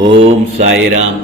ஓம் சாய்ராம்.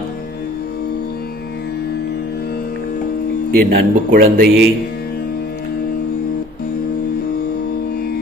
என் அன்பு குழந்தையே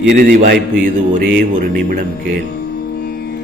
இறுதி வாய்ப்பு இது ஒரே ஒரு நிமிடம் கேள்.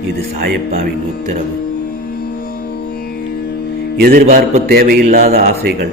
இது சாயப்பாவின் உத்தரவு. எதிர்பார்ப்பு தேவையில்லாத ஆசைகள்.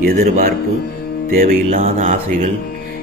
எதிர்பார்ப்பு தேவையில்லாத ஆசைகள்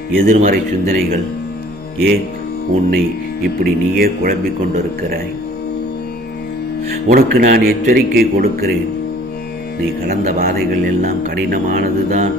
எதிர்மறை சிந்தனைகள். ஏன் உன்னை இப்படி நீயே குழம்பிக் கொண்டிருக்கிறாய்? உனக்கு நான் எச்சரிக்கை கொடுக்கிறேன். நீ கடந்த பாதைகள் எல்லாம் கடினமானதுதான்.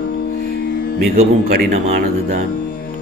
மிகவும் கடினமானதுதான்.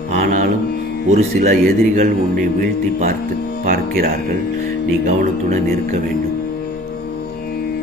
ஆனாலும் ஒரு சில எதிரிகள் உன்னை வீழ்த்தி பார்த்து பார்க்கிறார்கள். நீ கவனத்துடன் இருக்க வேண்டும்.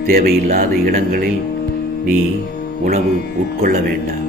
தேவையில்லாத இடங்களில் நீ உணவு உட்கொள்ள வேண்டாம்.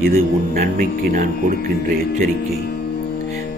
இது உன் நன்மைக்கு நான் கொடுக்கின்ற எச்சரிக்கை.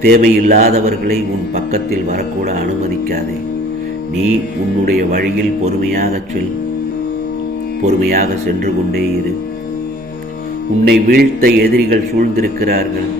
தேவையில்லாதவர்களை உன் பக்கத்தில் வரக்கூட அனுமதிக்காதே. நீ உன்னுடைய வழியில் பொறுமையாகச் செல். பொறுமையாக சென்று கொண்டே இரு. உன்னை வீழ்த்த எதிரிகள் சூழ்ந்திருக்கிறார்கள்.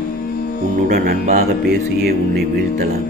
உன்னுடன் அன்பாக பேசியே உன்னை வீழ்த்தலாம்.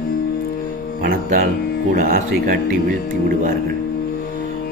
பணத்தால் கூட ஆசை காட்டி வீழ்த்தி விடுவார்கள்.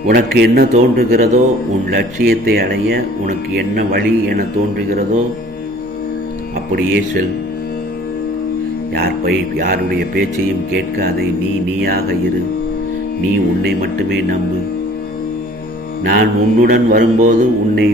உனக்கு என்ன தோன்றுகிறதோ உன் லட்சியத்தை அடைய உனக்கு என்ன வழி என தோன்றுகிறதோ அப்படியே செல். யார் பை யாருடைய பேச்சையும் கேட்காதே நீ நீயாக இரு. நீ உன்னை மட்டுமே நம்பு. நான் உன்னுடன் வரும்போது உன்னை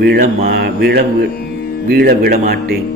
வீழ மா வீழ வீழ விடமாட்டேன்.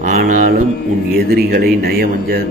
ஆனாலும் உன் எதிரிகளை நயவஞ்சர்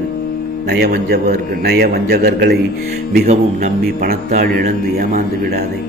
நயவஞ்சவர்கள் நயவஞ்சகர்களை மிகவும் நம்பி பணத்தால் இழந்து ஏமாந்து விடாதே.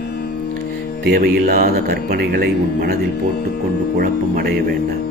தேவையில்லாத கற்பனைகளை உன் மனதில் போட்டுக்கொண்டு குழப்பம் அடைய வேண்டாம்.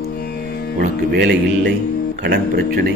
உனக்கு வேலை இல்லை கடன் பிரச்சனை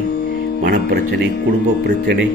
மனப்பிரச்சனை குடும்ப பிரச்சனை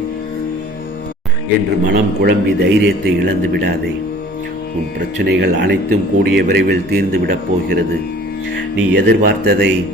என்று மனம் குழம்பி தைரியத்தை இழந்து விடாதே. உன் பிரச்சனைகள் அனைத்தும் கூடிய விரைவில் தீர்ந்துவிடப் போகிறது. நீ எதிர்பார்த்ததை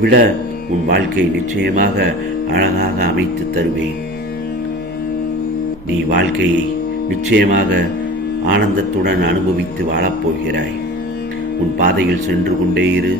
விட உன் வாழ்க்கை நிச்சயமாக அழகாக அமைத்து தருவேன். நீ வாழ்க்கையை நிச்சயமாக ஆனந்தத்துடன் அனுபவித்து வாழப்போகிறாய் உன் பாதையில் சென்று கொண்டே இரு.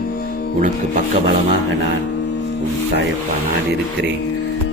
உனக்கு பக்கபலமாக நான் உன் சாயப்பா நான் இருக்கிறேன்.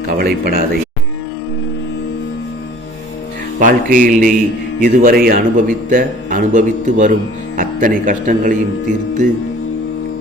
கவலைப்படாதே. வாழ்க்கையில் நீ இதுவரை அனுபவித்த அனுபவித்து வரும் அத்தனை கஷ்டங்களையும் தீர்த்து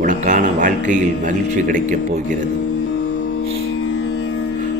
உனக்கான வாழ்க்கையில் மகிழ்ச்சி கிடைக்கப் போகிறது.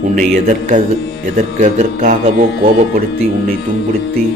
உன்னை எதற்கது எதற்கு எதற்காகவோ கோபப்படுத்தி உன்னை துன்புறுத்தி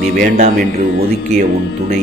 நீ வேண்டாம் என்று ஒதுக்கிய உன் துணை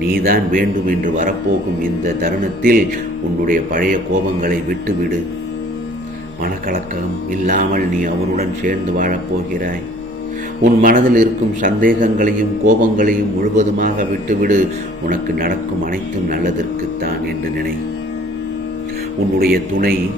நீதான் வேண்டும் என்று வரப்போகும் இந்த தருணத்தில் உன்னுடைய பழைய கோபங்களை விட்டுவிடு. மனக்கலக்கம் இல்லாமல் நீ அவனுடன் சேர்ந்து வாழப்போகிறாய் உன் மனதில் இருக்கும் சந்தேகங்களையும் கோபங்களையும் முழுவதுமாக விட்டுவிடு. உனக்கு நடக்கும் அனைத்தும் நல்லதற்குத்தான் என்று நினை. உன்னுடைய துணை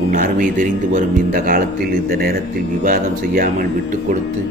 உன் அருமை தெரிந்து வரும் இந்த காலத்தில் இந்த நேரத்தில் விவாதம் செய்யாமல் விட்டு கொடுத்து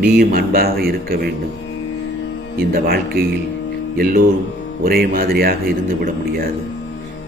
நீயும் அன்பாக இருக்க வேண்டும். இந்த வாழ்க்கையில் எல்லோரும் ஒரே மாதிரியாக இருந்து விட முடியாது.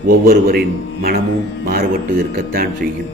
ஒவ்வொருவரின் மனமும் மாறுபட்டு இருக்கத்தான் செய்யும்.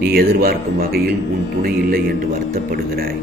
நீ எதிர்பார்க்கும் வகையில் உன் துணை இல்லை என்று வருத்தப்படுகிறாய்.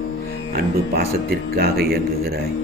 அன்பு பாசத்திற்காக இயங்குகிறாய்.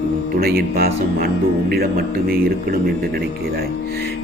உன் துணையின் பாசம் அன்பு உன்னிடம் மட்டுமே இருக்கணும் என்று நினைக்கிறாய்.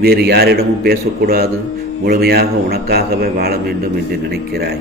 வேறு யாரிடமும் பேசக்கூடாது. முழுமையாக உனக்காகவே வாழ வேண்டும் என்று நினைக்கிறாய்.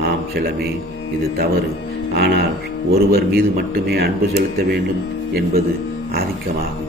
ஆம் செல்லமே இது தவறு. ஆனால் ஒருவர் மீது மட்டுமே அன்பு செலுத்த வேண்டும் என்பது ஆதிக்கமாகும்.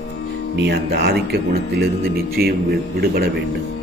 நீ அந்த ஆதிக்க குணத்திலிருந்து நிச்சயம் விடுபட வேண்டும்.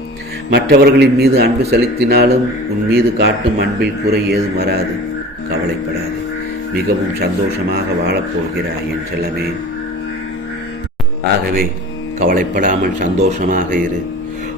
மற்றவர்களின் மீது அன்பு செலுத்தினாலும் உன் மீது காட்டும் அன்பில் குறை ஏதும் வராது. கவலைப்படாது. மிகவும் சந்தோஷமாக வாழப்போகிறாய் என் செல்லமே. ஆகவே கவலைப்படாமல் சந்தோஷமாக இரு.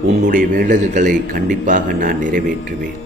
உன்னுடைய வேண்டுதல்களை கண்டிப்பாக நான் நிறைவேற்றுவேன்.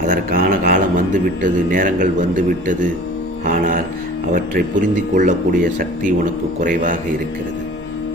அதற்கான காலம் வந்துவிட்டது நேரங்கள் வந்துவிட்டது. ஆனால் அவற்றை புரிந்து கொள்ளக்கூடிய சக்தி உனக்கு குறைவாக இருக்கிறது.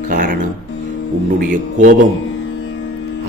காரணம் உன்னுடைய கோபம்.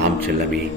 ஆம் செல்லமே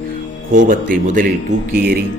கோபத்தை முதலில் தூக்கி எறி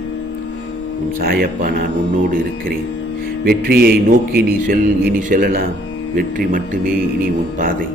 உன் சாயப்பா நான் உன்னோடு இருக்கிறேன். வெற்றியை நோக்கி நீ செல் இனி செல்லலாம். வெற்றி மட்டுமே இனி உன் பாதை.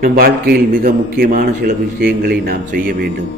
நம் வாழ்க்கையில் மிக முக்கியமான சில விஷயங்களை நாம் செய்ய வேண்டும்.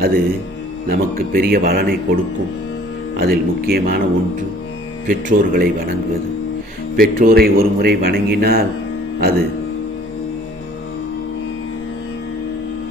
அது நமக்கு பெரிய பலனை கொடுக்கும். அதில் முக்கியமான ஒன்று பெற்றோர்களை வணங்குவது. பெற்றோரை ஒரு முறை வணங்கினால் அது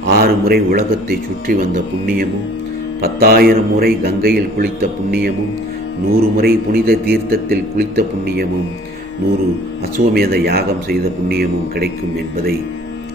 ஆறு முறை உலகத்தை சுற்றி வந்த புண்ணியமும் பத்தாயிரம் முறை கங்கையில் குளித்த புண்ணியமும் நூறு முறை புனித தீர்த்தத்தில் குளித்த புண்ணியமும் நூறு அசோமேத யாகம் செய்த புண்ணியமும் கிடைக்கும் என்பதை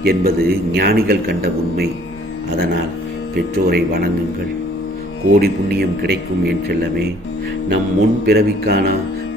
என்பது ஞானிகள் கண்ட உண்மை. அதனால் பெற்றோரை வணங்குங்கள். கோடி புண்ணியம் கிடைக்கும் என்றெல்லாமே நம் முன் பிறவிக்கான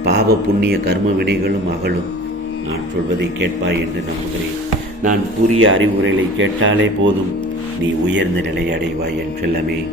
பாவ புண்ணிய கர்ம வினைகளும் அகலும். நான் சொல்வதை கேட்பாய் என்று நம்புகிறேன். நான் கூறிய அறிவுரைகளை கேட்டாலே போதும். நீ உயர்ந்த நிலை அடைவாய் என்றெல்லாமே.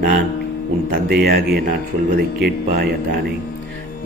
நான் உன் தந்தையாகிய நான் சொல்வதை கேட்பாயா தானே?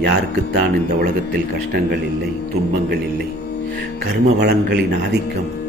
யாருக்குத்தான் இந்த உலகத்தில் கஷ்டங்கள் இல்லை துன்பங்கள் இல்லை? கர்ம வளங்களின் ஆதிக்கம்.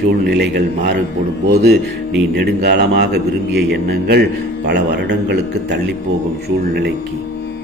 சூழ்நிலைகள் மாறுபடும் போது நீ நெடுங்காலமாக விரும்பிய எண்ணங்கள் பல வருடங்களுக்கு தள்ளி போகும் சூழ்நிலைக்கு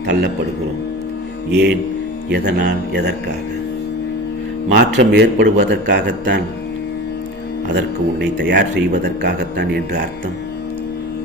தள்ளப்படுகிறோம். ஏன்? எதனால்? எதற்காக? மாற்றம் ஏற்படுவதற்காகத்தான். அதற்கு உன்னை தயார் செய்வதற்காகத்தான் என்று அர்த்தம்.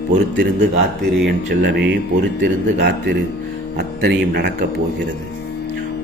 பொறுத்திருந்து காத்திரு என் செல்லமே பொறுத்திருந்து காத்திரு. அத்தனையும் நடக்கப் போகிறது.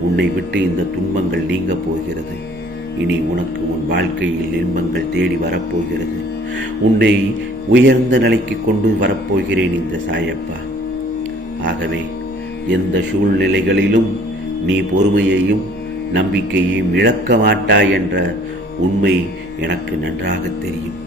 உன்னை விட்டு இந்த துன்பங்கள் நீங்கப் போகிறது. இனி உனக்கு உன் வாழ்க்கையில் இன்பங்கள் தேடி வரப்போகிறது. உன்னை உயர்ந்த நிலைக்கு கொண்டு வரப்போகிறேன் இந்த சாயப்பா. ஆகவே எந்த சூழ்நிலைகளிலும் நீ பொறுமையையும் நம்பிக்கையையும் இழக்க மாட்டாய் என்ற உண்மை எனக்கு நன்றாக தெரியும்.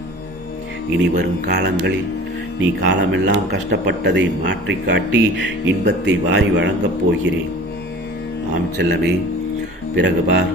இனி வரும் காலங்களில் நீ காலமெல்லாம் கஷ்டப்பட்டதை மாற்றி காட்டி இன்பத்தை வாரி வழங்கப் போகிறேன். ஆம் செல்லமே பிறகு பார்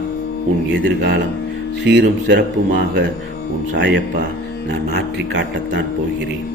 உன் எதிர்காலம் சீரும் சிறப்புமாக உன் சாயப்பா நான் மாற்றி காட்டத்தான் போகிறேன்.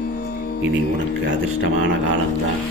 இனி உனக்கு அதிர்ஷ்டமான காலம்தான்.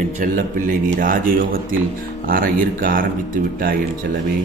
என் செல்லப்பிள்ளை நீ ராஜயோகத்தில் ஆர இருக்க ஆரம்பித்து விட்டாய் என் செல்லமே.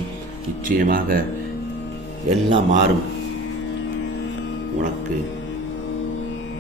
நிச்சயமாக எல்லாம் மாறும். உனக்கு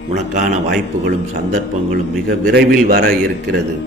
உனக்கான வாய்ப்புகளும் சந்தர்ப்பங்களும் மிக விரைவில் வர இருக்கிறது.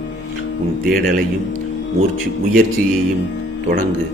உன் தேடலையும் முயற்சி முயற்சியையும் தொடங்கு.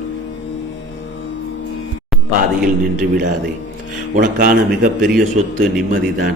பாதையில் நின்று விடாதே. உனக்கான மிகப்பெரிய சொத்து நிம்மதிதான்.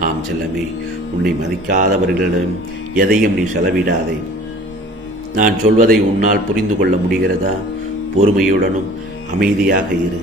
ஆம் செல்லமே உன்னை மதிக்காதவர்களிடம் எதையும் நீ செலவிடாதே. நான் சொல்வதை உன்னால் புரிந்து கொள்ள முடிகிறதா? பொறுமையுடனும் அமைதியாக இரு.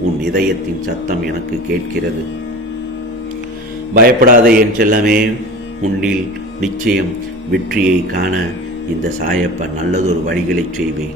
உன் இதயத்தின் சத்தம் எனக்கு கேட்கிறது. பயப்படாதே என் செல்லமே உன்னில் நிச்சயம் வெற்றியை காண இந்த சாயப்ப நல்லதொரு வழிகளைச் செய்வேன்.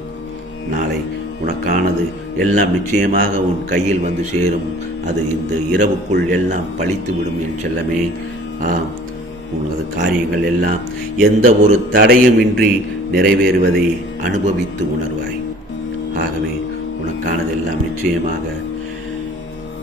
நாளை உனக்கானது எல்லாம் நிச்சயமாக உன் கையில் வந்து சேரும். அது இந்த இரவுக்குள் எல்லாம் பழித்து விடும் என் செல்லமே ஆம் உனது காரியங்கள் எல்லாம் எந்த ஒரு தடையும் இன்றி நிறைவேறுவதை அனுபவித்து உணர்வாய். ஆகவே உனக்கானதெல்லாம் நிச்சயமாக